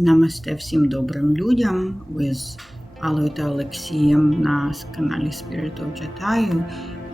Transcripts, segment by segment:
Намасте всім добрим людям. Ви з Аллою та Олексієм на каналі Spirit of Jatаю.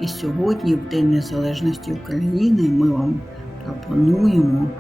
І сьогодні, в День Незалежності України, ми вам пропонуємо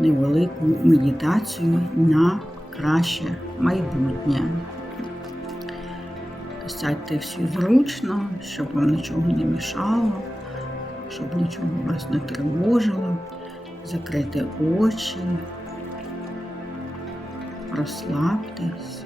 невелику медитацію на краще майбутнє. Сядьте всі зручно, щоб вам нічого не мішало, щоб нічого вас не тривожило. Закрийте очі, розслабтесь.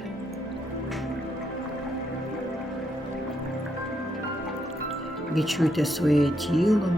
Відчуйте своє тіло.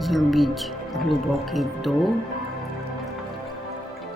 Зробіть глибокий вдох,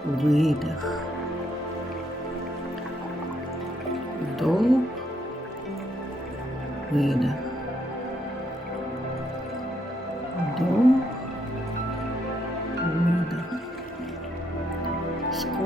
видих. Вдох, видих.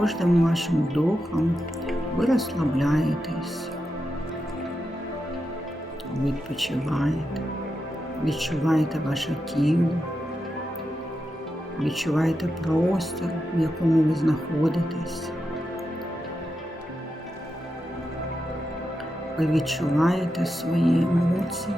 Кожним вашим вдохом ви розслабляєтесь, відпочиваєте, відчуваєте ваше тіло, відчуваєте простір, в якому ви знаходитесь. Ви відчуваєте свої емоції,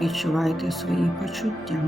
відчуваєте свої почуття.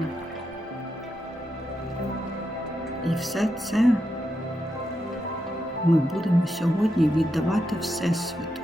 І все це ми будемо сьогодні віддавати Всесвіту.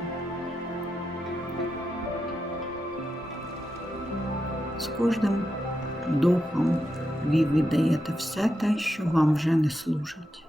З кожним вдохом ви віддаєте все те, що вам вже не служить.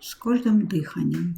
З кожним диханням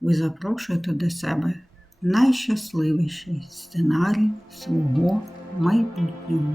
ви запрошуєте до себе найщасливіший сценарій свого майбутнього.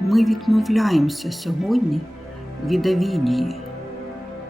Ми відмовляємося сьогодні від авідії.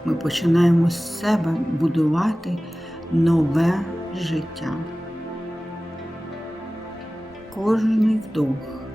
Ми починаємо з себе будувати нове життя. Кожний вдох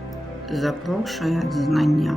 запрошує знання.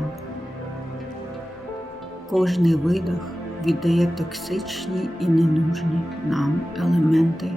Кожний видох віддає токсичні і ненужні нам елементи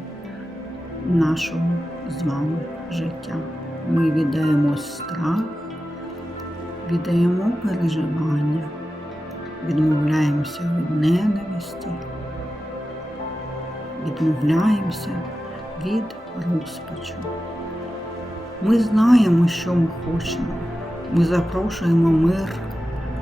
нашого з вами життя. Ми віддаємо страх, віддаємо переживання, відмовляємося від ненависті, відмовляємося від розпачу. Ми знаємо, що ми хочемо. Ми запрошуємо мир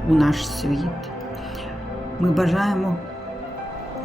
у наш світ. Ми бажаємо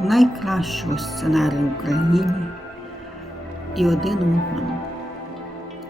найкращого сценарію Україні і один одному.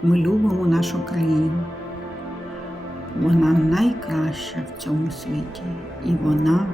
Ми любимо нашу країну. Вона найкраща в цьому світі, і вона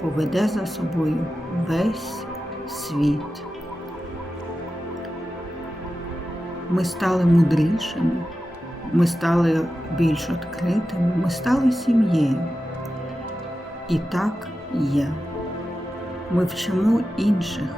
поведе за собою весь світ. Ми стали мудрішими, ми стали більш відкритими, ми стали сім'єю. І так є. Ми вчимо інших,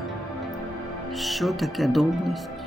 що таке доблесть,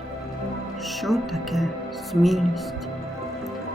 що таке смілість,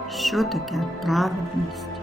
що таке праведність,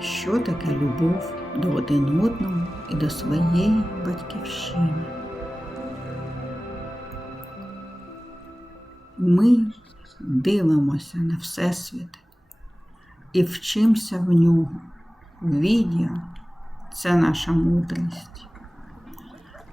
що таке любов до один одного і до своєї батьківщини. Ми дивимося на Всесвіт і вчимося в нього. Відео це наша мудрість.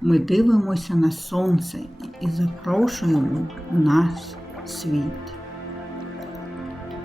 Ми дивимося на сонце і запрошуємо в нас світ.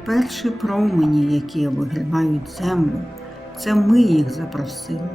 Перші промені, які вигрібають землю, це ми їх запросили.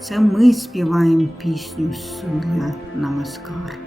Це ми співаємо пісню Суря Намаскар.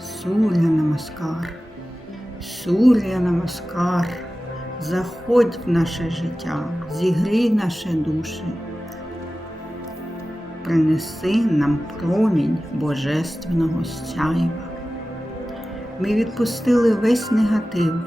Суря Намаскар. Суря Намаскар. Заходь в наше життя, зігрій наші душі, принеси нам промінь Божественного сяйва. Ми відпустили весь негатив,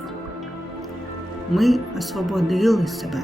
ми освободили себе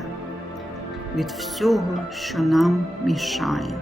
від всього, що нам мішає.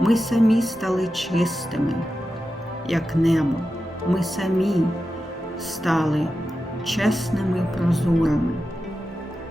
Ми самі стали чистими, як небо. Ми самі стали чесними і прозорими.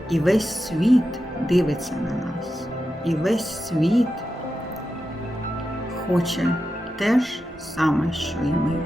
І весь світ дивиться на нас, і весь світ хоче те ж саме, що і ми.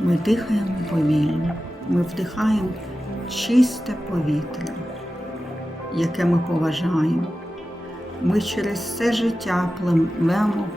Ми дихаємо повільно, ми вдихаємо чисте повітря, яке ми поважаємо. Ми через все життя пливемо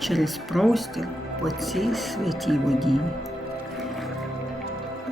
через простір по цій святій воді.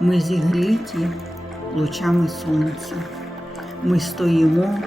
Ми зігріті лучами сонця. Ми стоїмо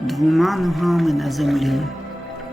двома ногами на землі.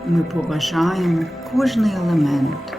Ми поважаємо кожний елемент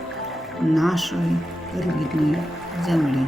нашої рідної землі.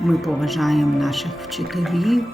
Ми поважаємо наших вчителів,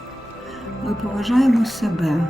ми поважаємо себе,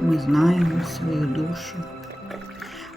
ми знаємо свою душу.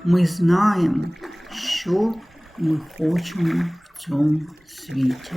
Ми знаємо, що ми хочемо в цьому світі.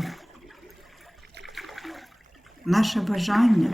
Наше бажання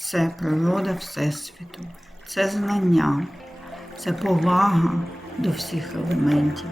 це природа Всесвіту, це знання, це повага до всіх елементів,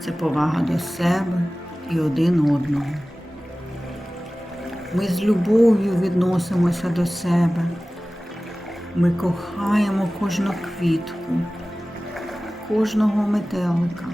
це повага до себе і один одного. Ми з любов'ю відносимося до себе. Ми кохаємо кожну квітку, кожного метелика.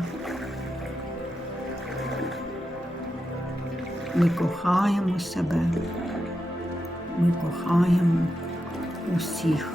Ми кохаємо себе. Ми кохаємо усіх.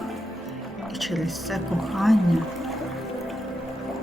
І через це кохання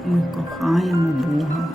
ми кохаємо Бога.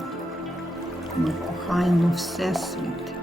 Ми кохаємо Всесвіт.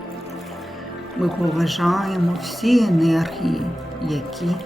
Ми поважаємо всі енергії, які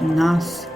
нас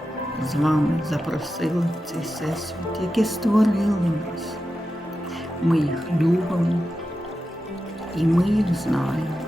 з вами запросили в цей всесвіт, які створили нас. Ми їх любимо і ми їх знаємо.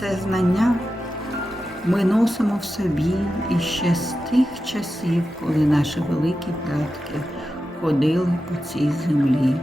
Це знання ми носимо в собі іще з тих часів, коли наші великі предки ходили по цій землі.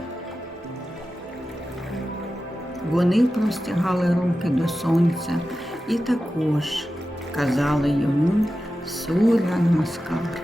Вони простягали руки до сонця і також казали йому Суря Намаскар.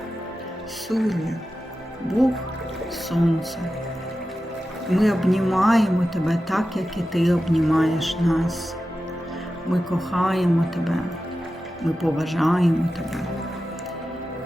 Суря, Бог Сонця. Ми обнімаємо тебе так, як і ти обнімаєш нас. Ми кохаємо тебе, ми поважаємо тебе.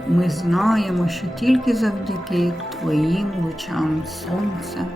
Ми знаємо, що тільки завдяки твоїм лучам сонця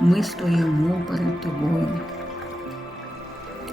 ми стоїмо перед тобою.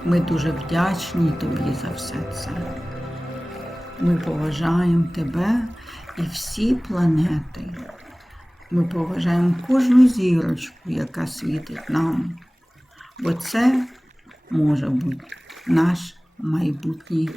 Ми дуже вдячні тобі за все це. Ми поважаємо тебе і всі планети. Ми поважаємо кожну зірочку, яка світить нам, бо це може бути наш майбутній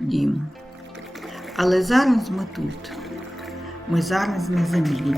дім. Але зараз ми тут, ми зараз на землі.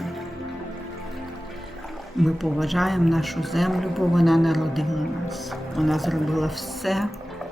Ми поважаємо нашу землю, бо вона народила нас. Вона зробила все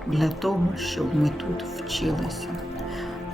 для того, щоб ми тут вчилися.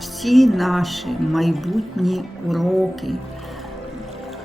Всі наші майбутні уроки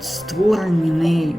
створені нею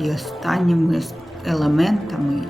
і останніми елементами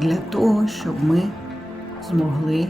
для того, щоб ми змогли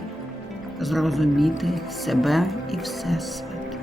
зрозуміти себе і Всесвіт.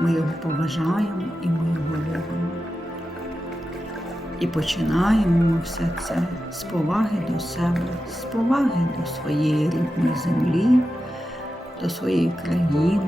Ми його поважаємо і ми його любимо. І починаємо ми все це з поваги до себе, з поваги до своєї рідної землі, до своєї країни,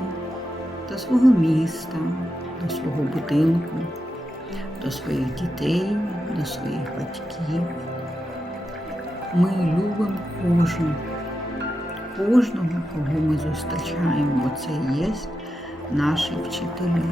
до свого міста, до свого будинку, до своїх дітей, до своїх батьків. Ми любимо кожного, кожного, кого ми зустрічаємо, бо це є наші вчителі.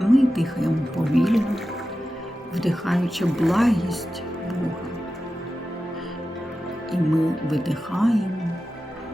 Ми дихаємо повільно, вдихаючи благість Бога. І ми видихаємо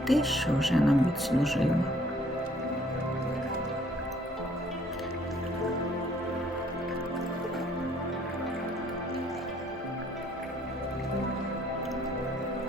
те, що вже нам відслужило.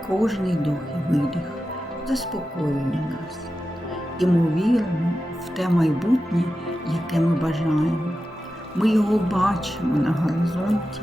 Кожний дух і видих заспокоює нас, і ми віримо в те майбутнє, яке ми бажаємо. Ми його бачимо на горизонті,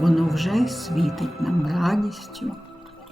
воно вже світить нам радістю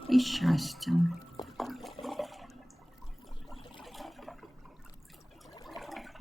і щастям.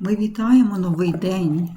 Ми вітаємо новий день,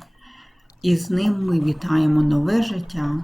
і з ним ми вітаємо нове життя,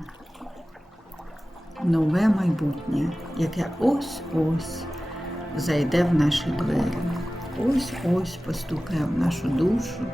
нове майбутнє, яке ось-ось зайде в наші двері, ось-ось постукає в нашу душу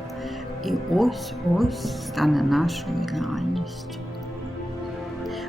і ось-ось стане нашою реальністю.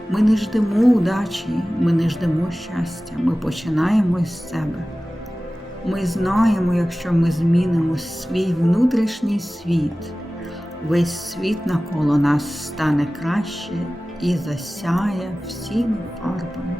Ми не ждемо удачі, ми не ждемо щастя, ми починаємо із себе. Ми знаємо, якщо ми змінимо свій внутрішній світ, весь світ навколо нас стане краще і засяє всіми фарбами.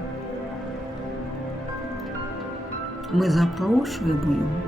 Ми запрошуємо його,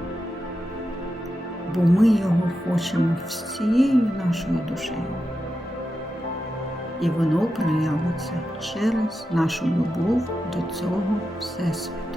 бо ми його хочемо всією нашою душею. І воно проявиться через нашу любов до цього Всесвіту.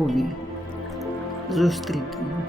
Готові зустріти його.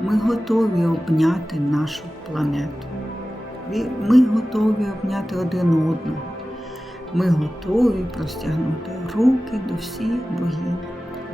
Ми готові обняти нашу планету. Ми готові обняти один одного. Ми готові простягнути руки до всіх богів,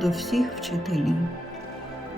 до всіх вчителів,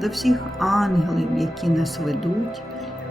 до всіх ангелів, які нас ведуть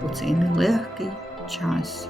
у цей нелегкий час.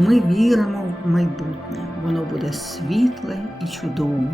Ми віримо в майбутнє, воно буде світле і чудове,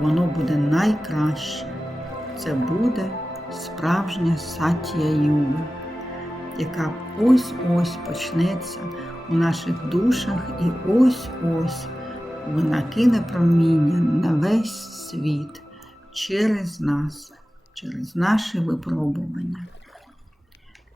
воно буде найкраще. Це буде справжня сатія Юга, яка ось-ось почнеться у наших душах і ось-ось вона кине проміння на весь світ через нас, через наші випробування.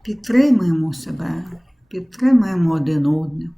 Підтримуємо себе, підтримуємо один одного.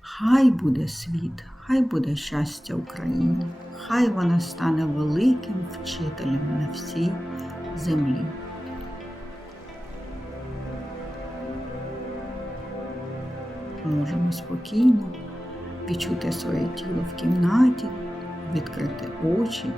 Хай буде світ, хай буде щастя Україні, хай вона стане великим вчителем на всій землі. Можемо спокійно відчути своє тіло в кімнаті, відкрити очі,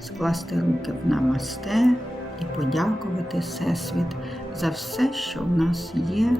скласти руки в намасте і подякувати Всесвіт за все, що в нас є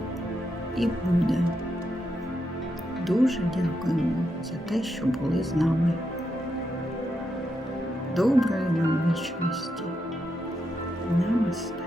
і буде. Дуже дякуємо за те, що були з нами. Доброї вам вічності. Намасте.